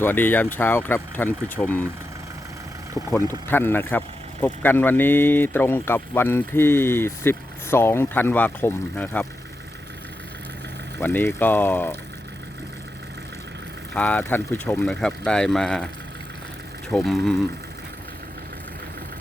สวัสดียามเช้าครับท่านผู้ชมทุกคนทุกท่านนะครับ พบกันวันนี้ตรงกับวันที่ 12 ธันวาคมนะครับ วันนี้ก็ พาท่านผู้ชมนะครับได้มาชม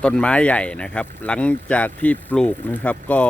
ต้นไม้ใหญ่นะครับ หลังจากที่ปลูกนะครับก็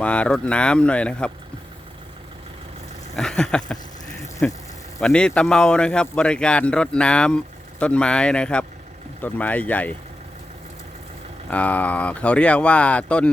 มารดน้ำหน่อยนะครับ วันนี้ตะเมานะครับ บริการรดน้ำต้นไม้นะครับ ต้นไม้ใหญ่ เขาเรียกว่าต้น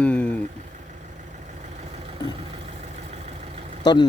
ต้น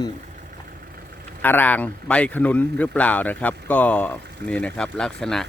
อารางใบขนุนหรือเปล่านะครับ ก็นี่นะครับลักษณะ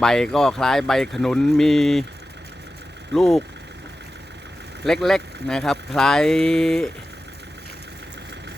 ใบก็คล้ายใบขนุนมีลูกเล็กๆนะครับ คล้าย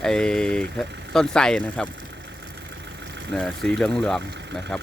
ไอ้ต้นไทรนะครับ เนี่ยสีเหลืองๆนะครับ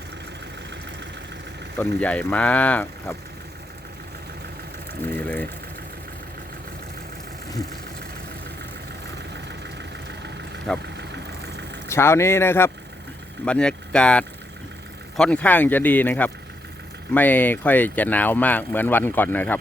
ต้นใหญ่มากครับ นี่เลย ครับ เช้านี้นะครับ บรรยากาศค่อนข้างจะดีนะครับ ไม่ค่อยจะหนาวมากเหมือนวันก่อนนะครับ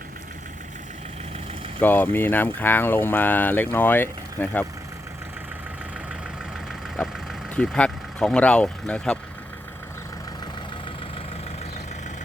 ก็มีน้ำค้างลงมาเล็กน้อยนะครับกับที่พัก ของเรานะครับ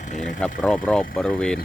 นี่นะครับรอบๆบบริเวณ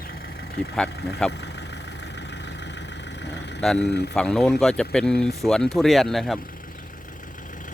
ที่พักนะครับ ด้านฝั่งโน้นก็จะเป็นสวนทุเรียนนะครับ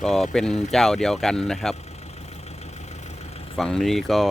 ก็เป็นเจ้าเดียวกันนะครับ ฝั่งนี้ก็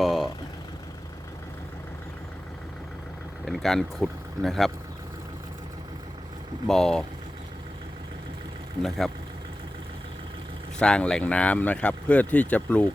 เป็นการขุดนะครับบ่อนะครับ สร้างแหล่งน้ำนะครับ เพื่อที่จะปลูก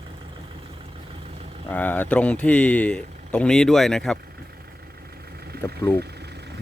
ตรงที่ตรงนี้ด้วยนะครับ จะปลูก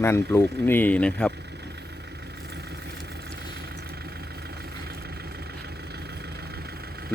นั่นปลูกนี่นะครับ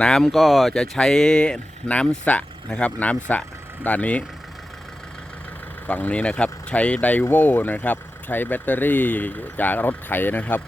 น้ำก็จะใช้น้ำสระนะครับ น้ำสระด้านนี้ ฝั่งนี้นะครับใช้ไดโวนะครับ ใช้แบตเตอรี่จากรถไถนะครับ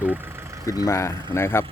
ดูดขึ้นมานะครับ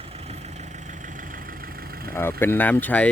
เป็นน้ำใช้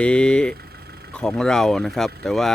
ของเรานะครับ แต่ว่า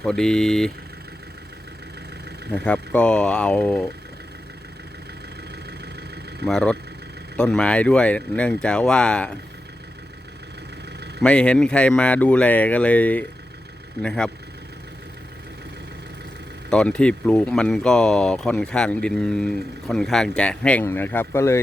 พอดีนะครับก็เอา มารดต้นไม้ด้วย เนื่องจากว่า ไม่เห็นใครมาดูแลก็เลยนะครับ ตอนที่ปลูกมันก็ค่อนข้างดินค่อนข้างจะแห้งนะครับ ก็เลย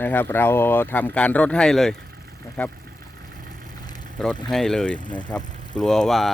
นะครับ เราทำการรดให้เลยนะครับ รดให้เลยนะครับ กลัวว่า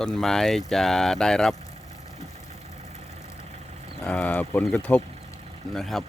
ต้นไม้จะได้รับผลกระทบนะครับ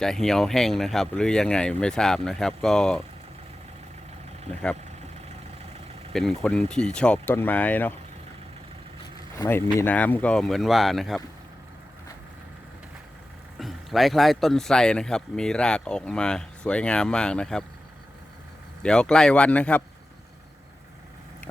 จะเหี่ยวแห้งนะครับ หรือยังไงไม่ทราบนะครับก็นะครับ เป็นคนที่ชอบต้นไม้เนาะไม่มีน้ำก็เหมือนว่านะครับ คล้ายๆต้นไทรนะครับ มีรากออกมาสวยงามมากนะครับ เดี๋ยวใกล้วันนะครับ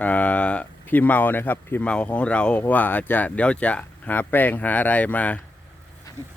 อ่าพี่เมานะครับ พี่เมาของเราว่าจะเดี๋ยวจะหาแป้งหาอะไรมา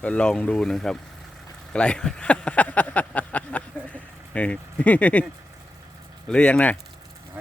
ก็ลองดูนะครับใกล้หรือยังนะไหน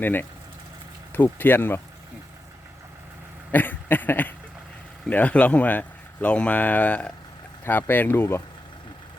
นี่นี่ทูบเทียนบ่เดี๋ยวลองมาลองมาทาแป้งดูบ่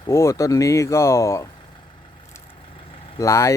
โอ้ต้นนี้ก็ หลาย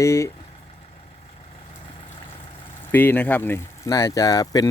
ปีนะครับนี่ น่าจะเป็น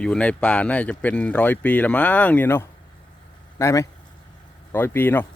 อยู่ในป่าน่าจะเป็นร้อยปีละมั้งนี่เนาะได้ไหมร้อยปีเนาะ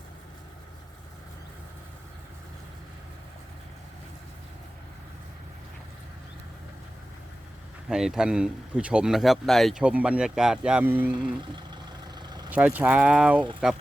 ให้ท่านผู้ชมนะครับ ได้ชมบรรยากาศยามเช้าๆกับ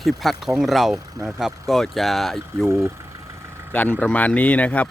ที่พักของเรานะครับ ก็จะอยู่กันประมาณนี้นะครับ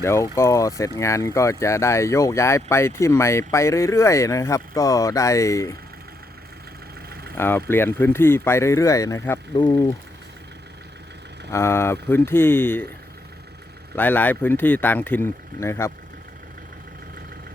เดี๋ยวก็เสร็จงานก็จะได้โยกย้ายไปที่ใหม่ไปเรื่อยๆนะครับ ก็ได้เปลี่ยนพื้นที่ไปเรื่อยๆนะครับ ดูพื้นที่หลายๆ พื้นที่ต่างถิ่นนะครับ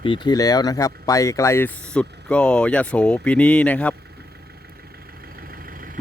ปีที่แล้วนะครับ ไปไกลสุดก็ยะโสปีนี้นะครับ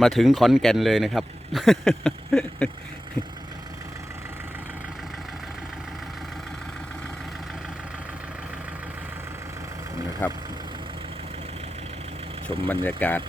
มาถึงขอนแก่นเลยนะครับ นะครับ ชมบรรยากาศ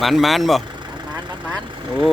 มันมันๆบ่มันมันมันโอ้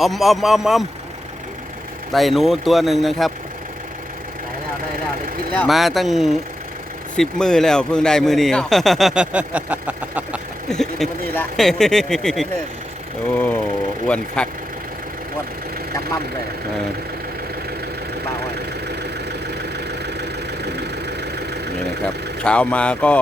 อมอมอมอมได้หนูตัวหนึ่งนะครับ ได้แล้วได้แล้วได้กินแล้ว มาตั้งสิบมือแล้วเพิ่งได้มือนี้ กินมันนี่ละเออโอ้อ้วนคักวนจับมั่มเลยเออบ้าอ้อยนี่นะครับ เช้ามาก็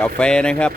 กาแฟนะครับ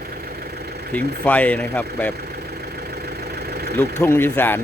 ทิ้งไฟนะครับ แบบลูกทุ่งอีสาน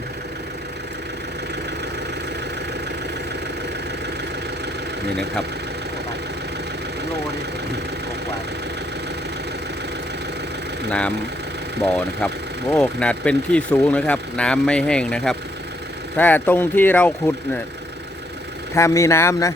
นี่นะครับโลนี่กว่า น้ำบ่อนะครับโอ้ขนาดเป็นที่สูงนะครับ น้ำไม่แห้งนะครับ ถ้าตรงที่เราขุดเนี่ยถ้ามีน้ำนะ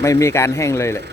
ไม่มีการแห้งเลยเลย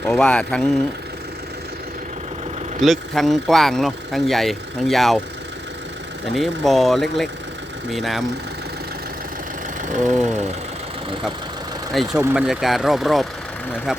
เพราะว่าทั้ง ลึกทั้งกว้างเนาะทั้งใหญ่ทั้งยาวอันนี้บ่อเล็กๆ มีน้ำโอ้นะครับ ให้ชมบรรยากาศรอบๆนะครับ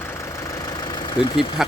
พื้นที่พัก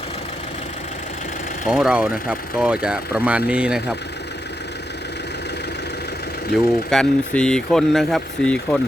ของเรานะครับ ก็จะประมาณนี้นะครับ อยู่กันสี่คนนะครับสี่คน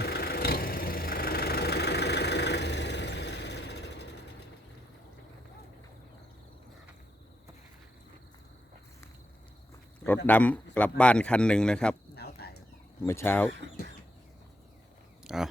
รถดำกลับบ้านคันหนึ่งนะครับ เมื่อเช้าอะ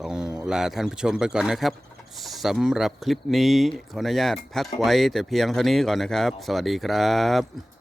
ต้อง ลาท่านผู้ชมไปก่อนนะครับสำหรับคลิปนี้ขออนุญาตพักไว้แต่เพียงเท่านี้ก่อนนะครับ สวัสดีครับ